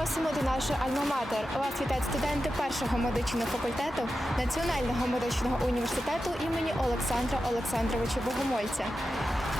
просимо до нашої Альма-Матер. Вас вітають студенти першого медичного факультету Національного медичного університету імені Олександра Олександровича Богомольця.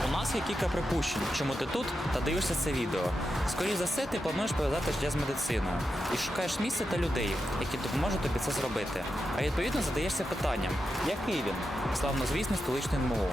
У нас є кілька припущень, чому ти тут та дивишся це відео. Скоріше за все, ти плануєш пов'язати життя з медициною і шукаєш місце та людей, які допоможуть тобі це зробити. А відповідно задаєшся питанням, який він? Славнозвісний столичний НМУ.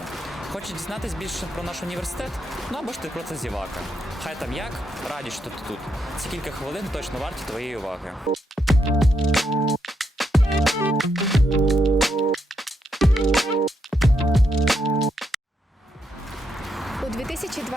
Хочеш дізнатись більше про наш університет? Ну або ж ти про це зівака. Хай там як, раді, що ти тут. Ці кілька хвилин точно варті твоєї уваги.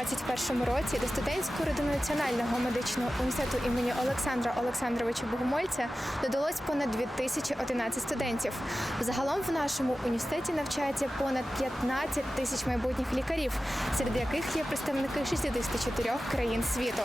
2021 році до студентської родини Національного медичного університету імені Олександра Олександровича Богомольця додалось понад 2011 студентів. Загалом в нашому університеті навчається понад 15 тисяч майбутніх лікарів, серед яких є представники 64 країн світу.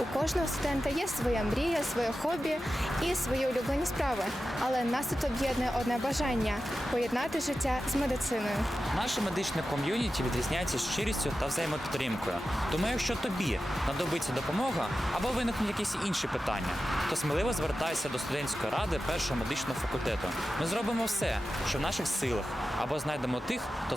У кожного студента є своя мрія, своє хобі і свої улюблені справи. Але нас тут об'єднує одне бажання поєднати життя з медициною. Наше медичне ком'юніті відрізняється щирістю та взаємопідтримкою. Тому, якщо тобі знадобиться допомога або виникнуть якісь інші питання, то сміливо звертайся до студентської ради першого медичного факультету. Ми зробимо все, що в наших силах, або знайдемо тих, хто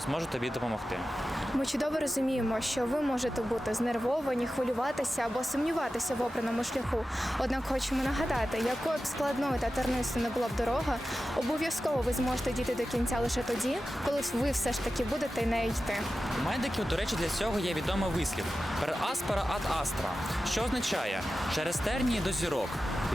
зможе тобі допомогти. Ми чудово розуміємо, що ви можете бути знервовані, хвилюватися або сумніватися в обраному шляху. Однак хочемо нагадати, якою б складною та тернистою не була б дорога, обов'язково ви зможете дійти до кінця лише тоді, коли ви все ж таки будете нею йти. У медиків, до речі, для цього є відомий вислів per aspera ad astra, що означає через тернії до зірок.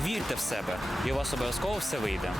Вірте в себе, і у вас обов'язково все вийде.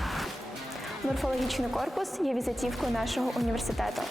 Морфологічний корпус є візитівкою нашого університету.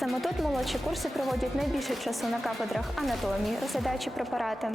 Саме тут молодші курси проводять найбільше часу на кафедрах анатомії, розглядаючи препарати,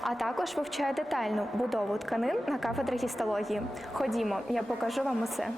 а також вивчають детальну будову тканин на кафедрі гістології. Ходімо, я покажу вам усе.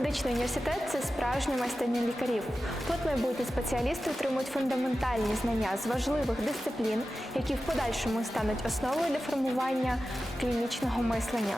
Медичний університет це справжня майстерня лікарів. Тут майбутні спеціалісти отримують фундаментальні знання з важливих дисциплін, які в подальшому стануть основою для формування клінічного мислення.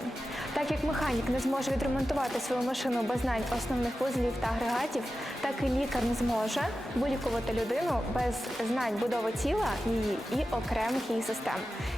Так як механік не зможе відремонтувати свою машину без знань основних вузлів та агрегатів, так і лікар не зможе вилікувати людину без знань будови тіла її і окремих її систем.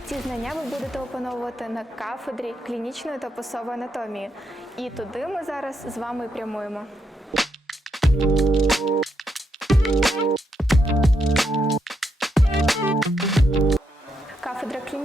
Ці знання ви будете опановувати на кафедрі клінічної та посової анатомії. І туди ми зараз з вами прямуємо.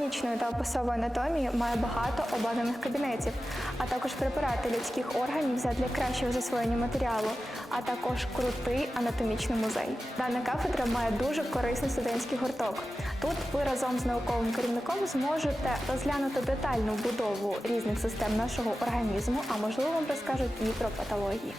Клінічної та описової анатомії має багато обладнаних кабінетів, а також препарати людських органів задля кращого засвоєння матеріалу, а також крутий анатомічний музей. Дана кафедра має дуже корисний студентський гурток. Тут ви разом з науковим керівником зможете розглянути детальну будову різних систем нашого організму, а можливо вам розкажуть і про патології.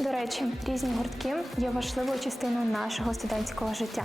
До речі, різні гуртки є важливою частиною нашого студентського життя.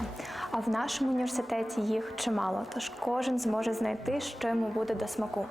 А в нашому університеті їх чимало, тож кожен зможе знайти, що йому буде до смаку.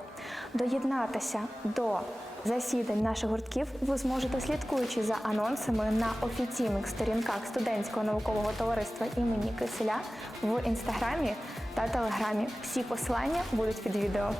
Доєднатися до засідань наших гуртків ви зможете, слідкуючи за анонсами на офіційних сторінках студентського наукового товариства імені Киселя в інстаграмі та телеграмі. Всі посилання будуть під відео.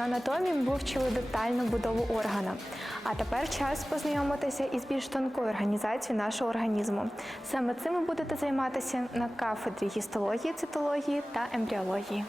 На анатомії ми вивчили детальну будову органа. А тепер час познайомитися із більш тонкою організацією нашого організму. Саме цим ви будете займатися на кафедрі гістології, цитології та ембріології.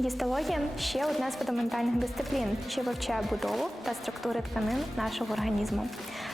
Гістологія ще одна з фундаментальних дисциплін, що вивчає будову та структури тканин нашого організму.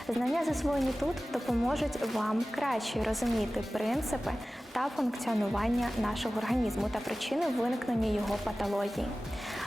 Знання, засвоєні тут, допоможуть вам краще розуміти принципи та функціонування нашого організму та причини виникнення його патології.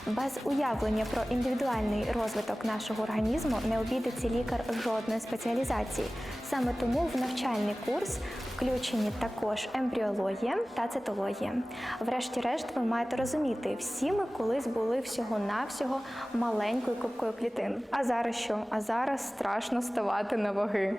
Без уявлення про індивідуальний розвиток нашого організму не обійдеться лікар жодної спеціалізації. Саме тому в навчальний курс включені також ембріологія та цитологія. Врешті-решт, ви маєте розуміти, всі ми колись були всього-навсього маленькою кубкою клітин. А зараз що? А зараз страшно ставати на ваги.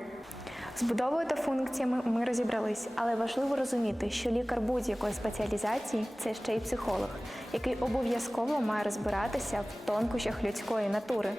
З будовою та функціями ми розібрались, але важливо розуміти, що лікар будь-якої спеціалізації це ще й психолог, який обов'язково має розбиратися в тонкощах людської натури,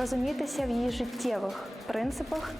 розумітися в її життєвих принципах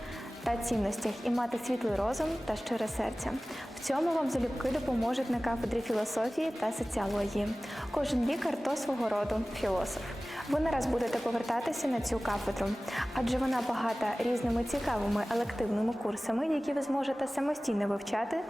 та цінностях і мати світлий розум та щире серце. В цьому вам залюбки допоможуть на кафедрі філософії та соціології. Кожен лікар то свого роду філософ. Ви не раз будете повертатися на цю кафедру, адже вона багата різними цікавими елективними курсами, які ви зможете самостійно вивчати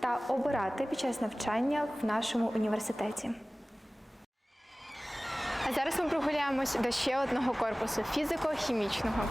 та обирати під час навчання в нашому університеті. А зараз ми прогуляємось до ще одного корпусу фізико-хімічного.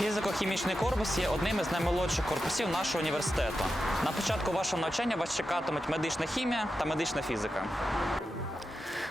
Фізико-хімічний корпус є одним із наймолодших корпусів нашого університету. На початку вашого навчання вас чекатимуть медична хімія та медична фізика.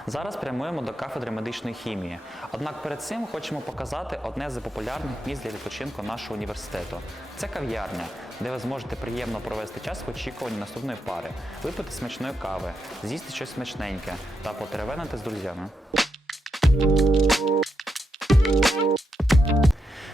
Зараз прямуємо до кафедри медичної хімії. Однак перед цим хочемо показати одне з популярних місць для відпочинку нашого університету. Це кав'ярня, де ви зможете приємно провести час в очікуванні наступної пари, випити смачної кави, з'їсти щось смачненьке та потеревенити з друзями.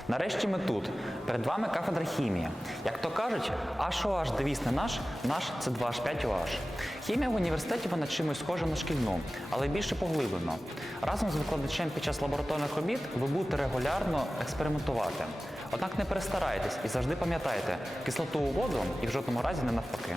Нарешті ми тут. Перед вами кафедра хімії. Як то кажуть, H девіз не наш, наш це 2H5OH. Хімія в університеті вона чимось схожа на шкільну, але більше поглиблено. Разом з викладачем під час лабораторних робіт ви будете регулярно експериментувати. Однак не перестарайтесь і завжди пам'ятайте, кислоту у воду і в жодному разі не навпаки.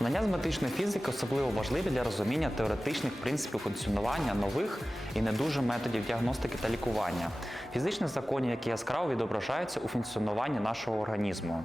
Знання з медичної фізики особливо важливі для розуміння теоретичних принципів функціонування нових і не дуже методів діагностики та лікування, фізичних законів, які яскраво відображаються у функціонуванні нашого організму.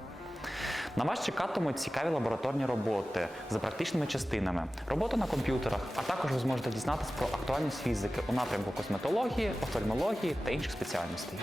На вас чекатимуть цікаві лабораторні роботи за практичними частинами, робота на комп'ютерах, а також ви зможете дізнатися про актуальність фізики у напрямку косметології, офтальмології та інших спеціальностей.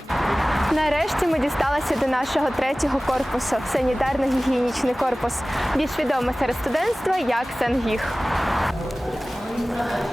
Нарешті ми дісталися до нашого третього корпусу санітарно-гігієнічний корпус, більш відомий серед студентства як Сангіг.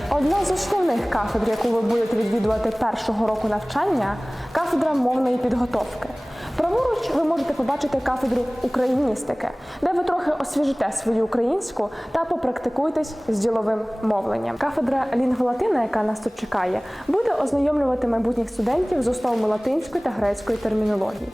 Одна з основних кафедр, яку ви будете відвідувати першого року навчання, кафедра мовної підготовки. Праворуч ви можете побачити кафедру україністики, де ви трохи освіжите свою українську та попрактикуєтесь з діловим мовленням. Кафедра лінгволатина, яка нас тут чекає, буде ознайомлювати майбутніх студентів з основами латинської та грецької термінології.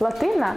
Латина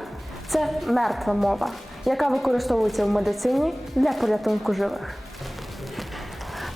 це мертва мова, яка використовується в медицині для порятунку живих.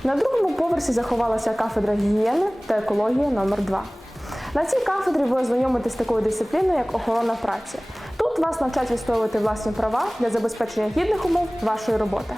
На другому поверсі заховалася кафедра гігієни та екології номер 2 На цій кафедрі ви ознайомитесь з такою дисципліною, як охорона праці. Тут вас навчать відстоювати власні права для забезпечення гідних умов вашої роботи.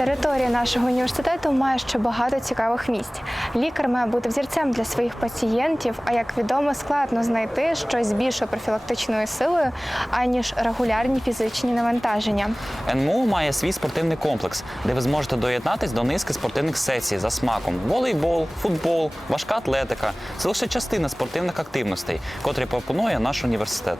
Територія нашого університету має ще багато цікавих місць. Лікар має бути взірцем для своїх пацієнтів, а як відомо, складно знайти щось з більшою профілактичною силою, аніж регулярні фізичні навантаження. НМУ має свій спортивний комплекс, де ви зможете доєднатись до низки спортивних сесій за смаком: волейбол, футбол, важка атлетика. Це лише частина спортивних активностей, котрі пропонує наш університет.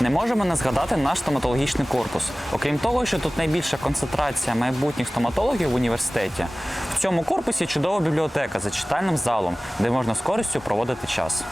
Не можемо не згадати наш стоматологічний корпус. Окрім того, що тут найбільша концентрація майбутніх стоматологів в університеті, в цьому корпусі чудова бібліотека за читальним залом, де можна з користю проводити час.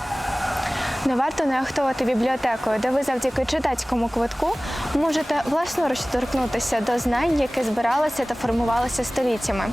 Не варто нехтувати бібліотекою, де ви завдяки читацькому квитку можете власноруч торкнутися до знань, які збиралися та формувалися століттями.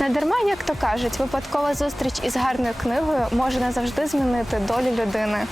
Надарма, як то кажуть, випадкова зустріч із гарною книгою може назавжди змінити долю людини.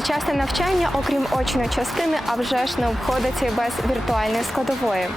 Сучасне навчання, окрім очної частини, а вже ж не обходиться і без віртуальної складової.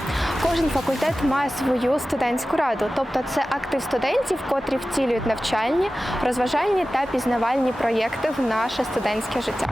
Кожен факультет має свою студентську раду, тобто це актив студентів, котрі втілюють навчальні, розважальні та пізнавальні проєкти в наше студентське життя.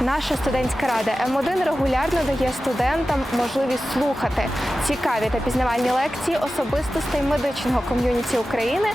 Наша студентська рада М1 регулярно дає студентам можливість слухати цікаві та пізнавальні лекції особистостей медичного ком'юніті України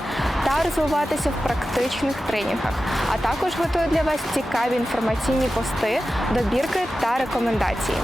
та розвиватися в практичних тренінгах, а також готує для вас цікаві інформаційні пости, добірки та рекомендації.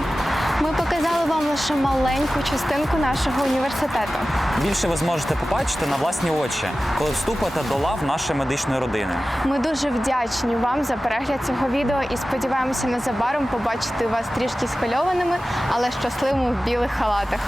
Ми показали вам лише маленьку частинку нашого університету. Більше ви зможете побачити на власні очі, коли вступите до лав нашої медичної родини. Ми дуже вдячні вам за перегляд цього відео і сподіваємося незабаром побачити вас трішки схвильованими, але щасливими в білих халатах.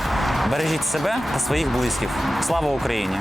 Бережіть себе та своїх близьких. Слава Україні!